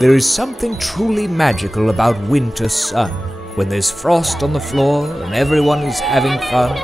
There is something truly magical about winter sun, when there's frost on the floor and everyone is having fun.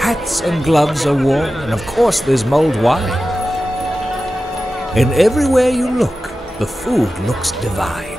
Hats and gloves are worn, and of course there's mulled wine. And everywhere you look, the food looks divine.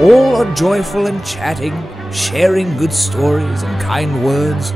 All are joyful and chatting, sharing good stories and kind words.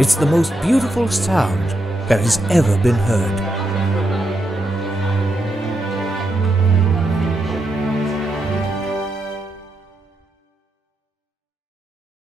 It's the most beautiful sound that has ever been heard.